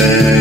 I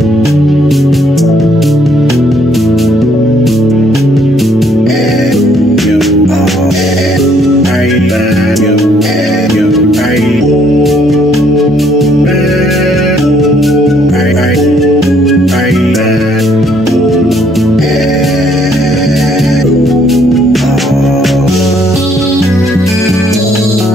Hey,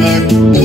back.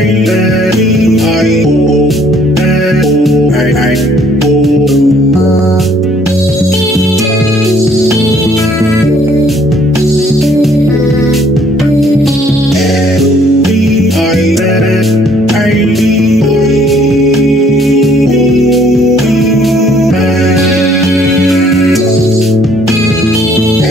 baby.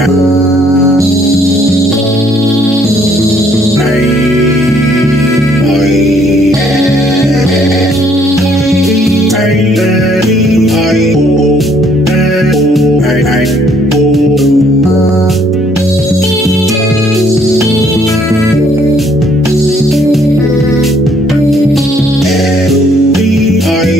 I